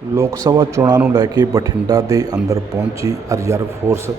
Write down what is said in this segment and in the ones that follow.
ਲੋਕ ਸਭਾ ਚੋਣਾਂ ਨੂੰ ਲੈ ਕੇ ਬਠਿੰਡਾ ਦੇ ਅੰਦਰ ਪਹੁੰਚੀ ਰਿਜ਼ਰਵ ਫੋਰਸ,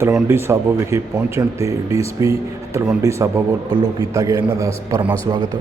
ਤਲਵੰਡੀ ਸਾਬੋ ਵਿਖੇ ਪਹੁੰਚਣ ਤੇ ਡੀਐਸਪੀ ਤਲਵੰਡੀ ਸਾਬੋ ਵੱਲੋਂ ਕੀਤਾ ਗਿਆ ਇਹਨਾਂ ਦਾ ਭਰਮਾ ਸਵਾਗਤ।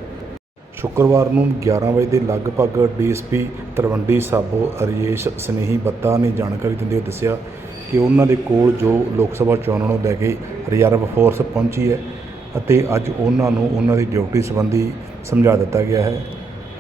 ਸ਼ੁੱਕਰਵਾਰ ਨੂੰ 11 ਵਜੇ ਦੇ ਲਗਭਗ ਡੀਐਸਪੀ ਤਲਵੰਡੀ ਸਾਬੋ ਰਜੇਸ਼ ਸਨੇਹੀ ਬੱਤਾ ਨੇ ਜਾਣਕਾਰੀ ਦਿੰਦੇ ਹੋਏ ਦੱਸਿਆ ਕਿ ਉਹਨਾਂ ਦੇ ਕੋਲ ਜੋ ਲੋਕ ਸਭਾ ਚੋਣਾਂ ਨੂੰ ਲੈ ਕੇ ਰਿਜ਼ਰਵ ਫੋਰਸ ਪਹੁੰਚੀ ਹੈ ਅਤੇ ਅੱਜ ਉਹਨਾਂ ਨੂੰ ਉਹਨਾਂ ਦੀ ਡਿਊਟੀ ਸੰਬੰਧੀ ਸਮਝਾ ਦਿੱਤਾ ਗਿਆ ਹੈ।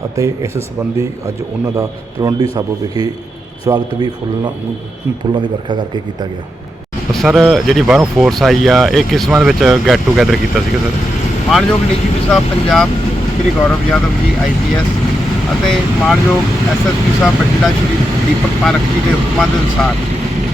ਅਤੇ ਇਸ ਸੰਬੰਧੀ ਅੱਜ ਉਹਨਾਂ ਦਾ ਤਲਵੰਡੀ ਸਾਬੋ ਵਿਖੇ ਸਵਾਗਤ ਵੀ ਫੁੱਲਾਂ ਫੁੱਲਾਂ ਦੀ ਵਰਖਾ ਕਰਕੇ ਕੀਤਾ ਗਿਆ। ਸਰ ਜਿਹੜੀ ਬਾਹਰੋਂ ਫੋਰਸ ਆਈ ਆ ਇਹ ਕਿਸ ਸੰਬੰਧ ਵਿੱਚ ਗੈਟ ਟੂਗੇਦਰ ਕੀਤਾ ਸੀਗਾ ਸਰ? ਮਾਨਯੋਗ ਡੀਜੀਪੀ ਸਾਹਿਬ ਪੰਜਾਬ ਸ਼੍ਰੀ ਗੌਰਵ ਯਾਦਵ ਜੀ ਆਈਪੀਐਸ ਅਤੇ ਮਾਨਯੋਗ ਐਸਐਸਪੀ ਸਾਹਿਬ ਬਠਿੰਡਾ ਸ਼੍ਰੀ ਦੀਪਕ ਪਾਰਕ ਜੀ ਦੇ ਹੁਕਮਾਂ ਦੇ ਅਨੁਸਾਰ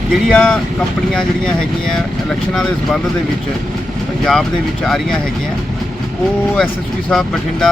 ਜਿਹੜੀਆਂ ਕੰਪਨੀਆਂ ਜਿਹੜੀਆਂ ਹੈਗੀਆਂ ਇਲੈਕਸ਼ਨਾਂ ਦੇ ਸੰਬੰਧ ਦੇ ਵਿੱਚ ਪੰਜਾਬ ਦੇ ਵਿੱਚ ਆ ਰਹੀਆਂ ਹੈਗੀਆਂ ਉਹ ਐਸਐਸਪੀ ਸਾਹਿਬ ਬਠਿੰਡਾ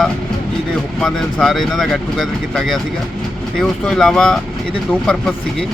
ਜੀ ਦੇ ਹੁਕਮਾਂ ਦੇ ਅਨੁਸਾਰ ਇਹਨਾਂ ਦਾ ਗੈਟ ਟੂਗੇਦਰ ਕੀਤਾ ਗਿਆ ਸੀਗਾ। ਤੇ ਉਸ ਤੋਂ ਇਲਾਵਾ ਇਹਦੇ ਦੋ ਪਰਪਸ ਸੀਗੇ।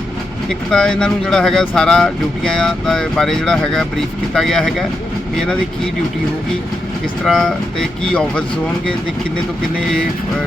ਇੱਕ ਤਾਂ ਇਹਨਾਂ ਨੂੰ ਜਿਹੜਾ ਹੈਗਾ ਸਾਰਾ ਡਿਊਟੀਆਂ ਦਾ ਬਾਰੇ ਜਿਹੜਾ ਹੈਗਾ ਬਰੀਫ ਕੀਤਾ ਗਿਆ ਹੈਗਾ, ਵੀ ਇਹਨਾਂ ਦੀ ਕੀ ਡਿਊਟੀ ਹੋਊਗੀ, ਕਿਸ ਤਰ੍ਹਾਂ ਤੇ ਕੀ ਆਫਿਸ ਹੋਣਗੇ ਤੇ ਕਿੰਨੇ ਤੋਂ ਕਿੰਨੇ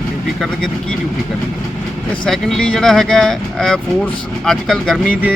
ਡਿਊਟੀ ਕਰਨਗੇ ਤੇ ਕੀ ਡਿਊਟੀ ਕਰਨਗੇ। ਤੇ ਸੈਕੰਡਲੀ ਜਿਹੜਾ ਹੈਗਾ ਫੋਰਸ ਅੱਜ ਕੱਲ ਗਰਮੀ ਦੇ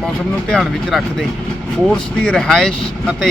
ਮੌਸਮ ਨੂੰ ਧਿਆਨ ਵਿੱਚ ਰੱਖਦੇ। ਫੋਰਸ ਦੀ ਰਿਹਾਇਸ਼ ਅਤੇ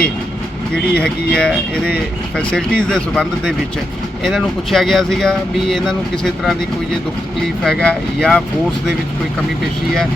ਜਿਹੜੀ ਹੈਗੀ ਹੈ, ਇਹਦੇ ਫੈਸਿਲਿਟੀਆਂ ਦੇ ਸੰਬੰਧ ਦੇ ਵਿੱਚ ਇਹਨਾਂ ਨੂੰ ਪੁੱਛਿਆ ਗਿਆ ਸੀਗਾ ਵੀ ਇਹਨਾਂ ਨੂੰ ਕਿਸੇ ਤਰ੍ਹਾਂ ਦੀ ਕੋਈ ਜੇ ਦੁੱਖ ਤਕਲੀਫ ਹੈਗਾ ਜਾਂ ਫੋਰਸ ਦੇ ਵਿੱਚ ਕੋਈ ਕਮੀ ਪੇਸ਼ੀ ਹੈ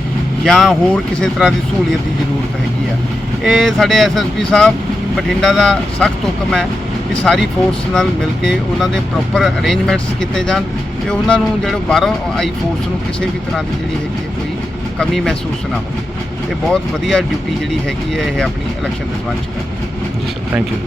ਜਾਂ ਹੋਰ ਕਿਸੇ ਤਰ੍ਹਾਂ ਦੀ ਸਹੂਲੀਅਤ ਦੀ ਜ਼ਰੂਰਤ ਹੈਗੀ ਆ। ਇਹ ਸਾਡੇ ਐਸਐਸਪੀ ਸਾਹਿਬ, ਬਠਿੰਡਾ ਦਾ ਸਖਤ ਹੁਕਮ ਹੈ ਕਿ ਸਾਰੀ ਫੋਰਸ ਨਾਲ ਮਿਲ ਕੇ ਉਹਨਾਂ ਦੇ ਪ੍ਰੋਪਰ ਅਰੇਂਜਮੈਂਟਸ ਕੀਤੇ ਜਾਣ ਤੇ ਉਹਨਾਂ ਨੂੰ ਜਿਹੜੇ ਬਾਹਰੋਂ ਆਈ ਫੋਰਸ ਨੂੰ ਕਿਸੇ ਵੀ ਤਰ੍ਹਾਂ ਦੀ ਜਿਹੜੀ ਹੈਗੀ ਹੈ ਕੋਈ ਕਮੀ ਮਹਿਸੂਸ ਨਾ ਹੋਵੇ। ਤੇ ਬਹੁਤ ਵਧੀਆ ਡਿਊਟੀ ਜਿਹੜੀ ਹੈਗੀ ਹੈ, ਇਹ ਆਪਣੀ ਇਲੈਕਸ਼ਨ ਦੇ ਸੰਬੰਧ ਚ ਕਰ ਜੀ ਸਰ ਥੈਂਕ ਯੂ